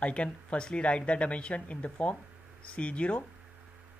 I can firstly write the dimension in the form C0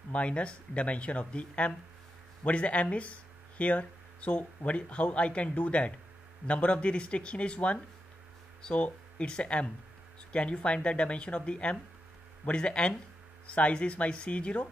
minus dimension of the M. What is the M is? Here. So what is, how I can do that? Number of the restriction is 1. So it's a M. So can you find the dimension of the M? What is the N? Size is my C0.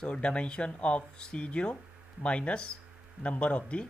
So dimension of C0 minus number of the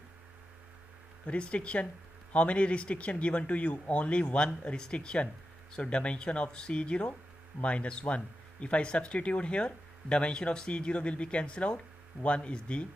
restriction. How many restriction given to you? Only one restriction. So dimension of C0 minus 1. If I substitute here, dimension of C0 will be cancelled out. 1 is the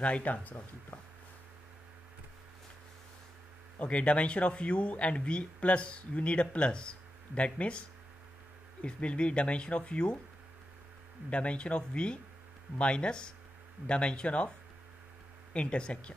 right answer of the problem. Okay, dimension of U and V plus, you need a plus. That means it will be dimension of U, dimension of V minus dimension of intersection.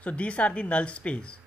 So these are the null space.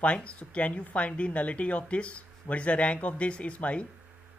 Fine. So can you find the nullity of this? what is the rank of this is my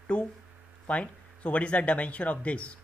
2 fine so what is the dimension of this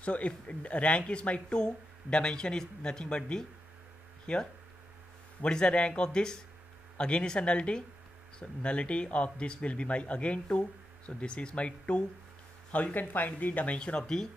so if rank is my 2 dimension is nothing but the here what is the rank of this again is a nullity. So nullity of this will be my again 2 so this is my 2 how you can find the dimension of the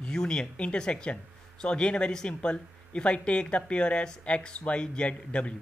union intersection? So again very simple. If I take the pair as x y z w.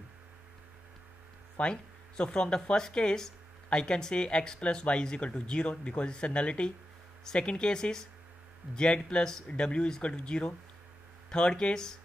Fine? So from the first case I can say x plus y is equal to 0 because it's a nullity. Second case is z plus w is equal to 0 third case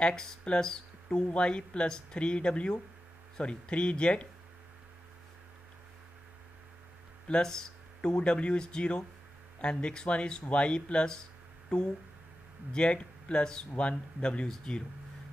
x plus 2y plus 3w sorry 3z plus 2w is 0 and next one is y plus 2z plus 1w is 0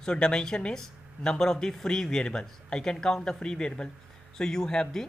so dimension means number of the free variables. I can count the free variable. So you have the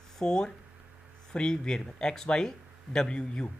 four free variable x y w u.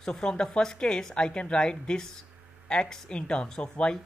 So from the first case I can write this x in terms of y.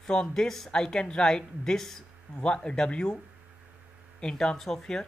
From this I can write this w in terms of here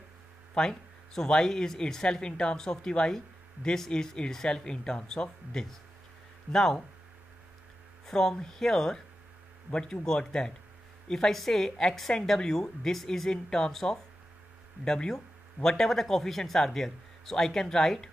fine. So y is itself in terms of the y this is itself in terms of this. Now from here what you got that? If I say x and w this is in terms of w whatever the coefficients are there. So I can write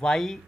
y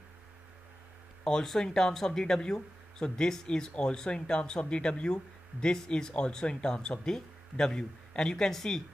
also in terms of the w. So this is also in terms of the w. This is also in terms of the w. And you can see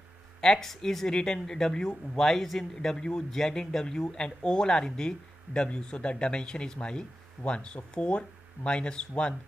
x is written w y is in w z in w and all are in the w. So the dimension is my 1 so 4 minus 1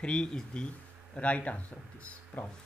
3 is the right answer of this problem.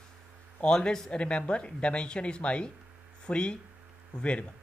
Always remember dimension is my free variable.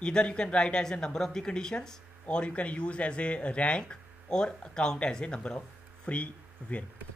Either you can write as a number of the conditions or you can use as a rank or count as a number of free variables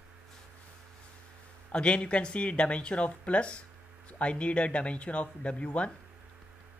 again you can see dimension of plus. So I need a dimension of w1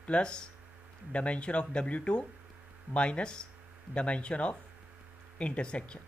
plus dimension of w2 minus dimension of intersection.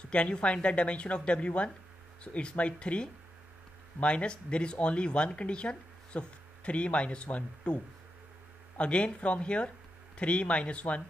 So can you find the dimension of w1 so it's my 3 minus there is only one condition. So 3 minus 1 2 again from here 3 minus 1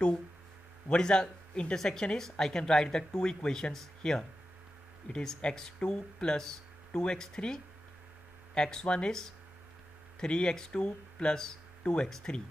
2 what is the intersection is? I can write the two equations here it is x2 plus 2x3 x1 is 3x2 plus 2x3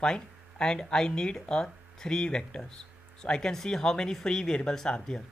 fine? And I need a 3 vectors. So I can see how many free variables are there.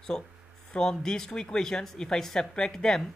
So from these two equations if I subtract them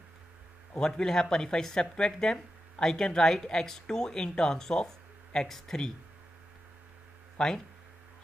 what will happen? If I subtract them I can write x2 in terms of x3 fine?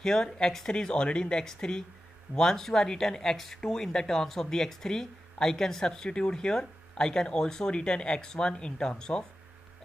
Here x3 is already in the x3 once you are written x2 in the terms of the x3 I can substitute here. I can also written x1 in terms of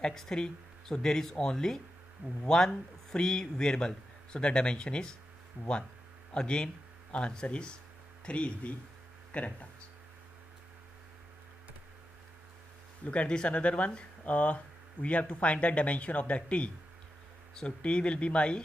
x3 so there is only one free variable. So the dimension is 1 again answer is 3 is the correct answer. Look at this another one. Uh, we have to find the dimension of the t. So t will be my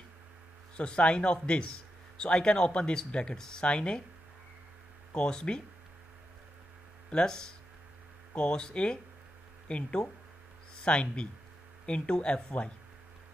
so sine of this so I can open this bracket. Sine a cos b plus cos a into sine b into fy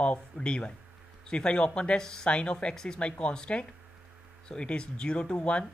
of dy so if I open this sine of x is my constant. So it is 0 to 1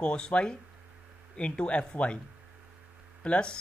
cos y into fy plus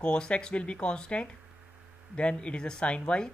cos x will be constant. Then it is a sine y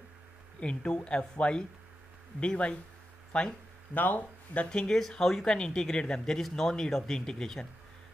into fy dy fine. Now the thing is how you can integrate them there is no need of the integration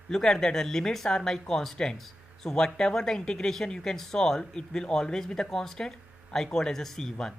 look at that the limits are my constants so whatever the integration you can solve it will always be the constant I call as a C1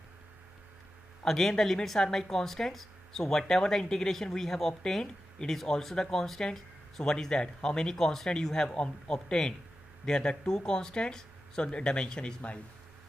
again the limits are my constants so whatever the integration we have obtained it is also the constant so what is that? How many constant you have obtained? They are the two constants. So the dimension is my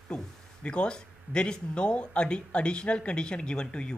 2 because there is no addi additional condition given to you.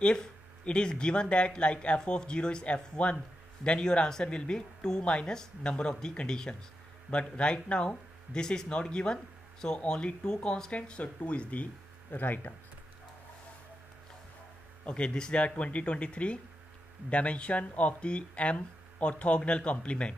If it is given that like f of 0 is f1 then your answer will be 2 minus number of the conditions. But right now this is not given so only two constants so 2 is the right answer. Okay this is the 2023 dimension of the m orthogonal complement.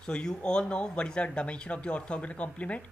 So you all know what is the dimension of the orthogonal complement?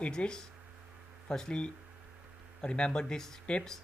It is firstly remember these steps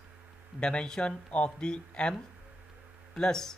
dimension of the m plus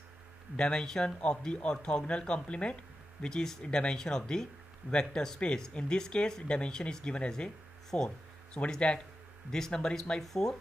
dimension of the orthogonal complement which is dimension of the vector space. In this case dimension is given as a 4. So what is that? This number is my 4.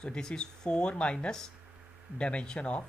so this is 4 minus dimension of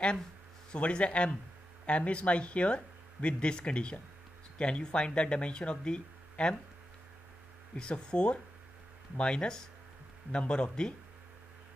m so what is the m m is my here with this condition so can you find the dimension of the m it's a 4 minus number of the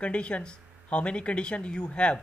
conditions how many conditions you have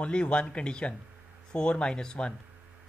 only one condition 4 minus 1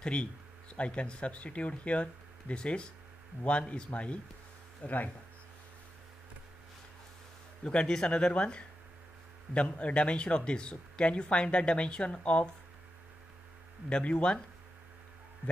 3 so I can substitute here. This is 1 is my right look at this another one. Dim uh, dimension of this. So can you find the dimension of w1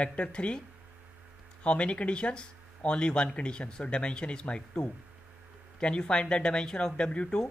vector 3 how many conditions? Only one condition. So dimension is my 2 can you find the dimension of w2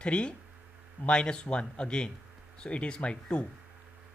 3 minus 1 again so it is my 2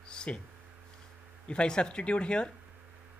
same. If I substitute here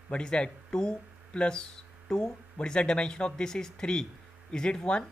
what is that? 2 plus 2 what is the dimension of this is 3 is it 1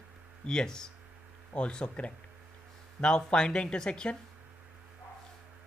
yes. Also correct. Now find the intersection.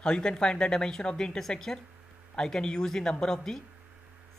How you can find the dimension of the intersection? I can use the number of the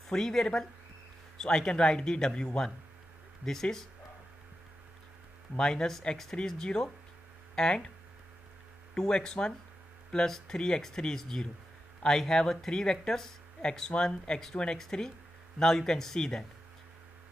free variable. So I can write the w1 this is minus x3 is 0 and 2x1 plus 3x3 is 0 I have a three vectors x1 x2 and x3 now you can see that.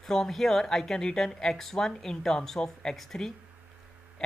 From here I can return x1 in terms of x3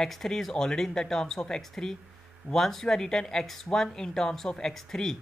x3 is already in the terms of x3 once you are written x1 in terms of x3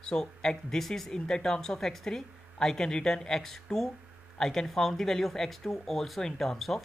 so this is in the terms of x3 I can return x2 I can found the value of x2 also in terms of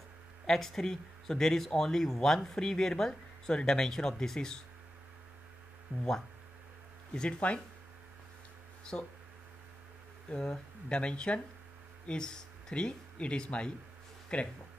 x3 so there is only one free variable. So the dimension of this is 1 is it fine? So uh, dimension is 3 it is my correct one.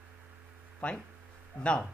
Fine? Now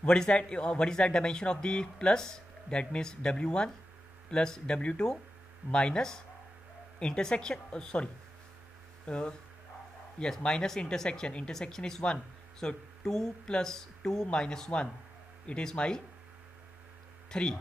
what is that uh, what is that dimension of the plus? That means w1 plus w2 minus intersection oh, sorry uh, yes minus intersection. Intersection is 1 so 2 plus 2 minus 1 it is my 3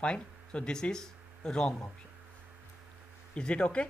fine. So this is wrong option. Is it okay?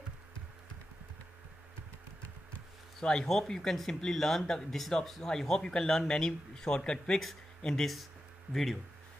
So i hope you can simply learn the this is the option. I hope you can learn many shortcut tricks in this video.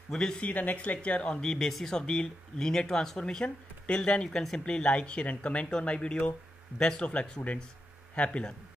We will see the next lecture on the basis of the linear transformation. Till then you can simply like share and comment on my video. Best of luck students. Happy learning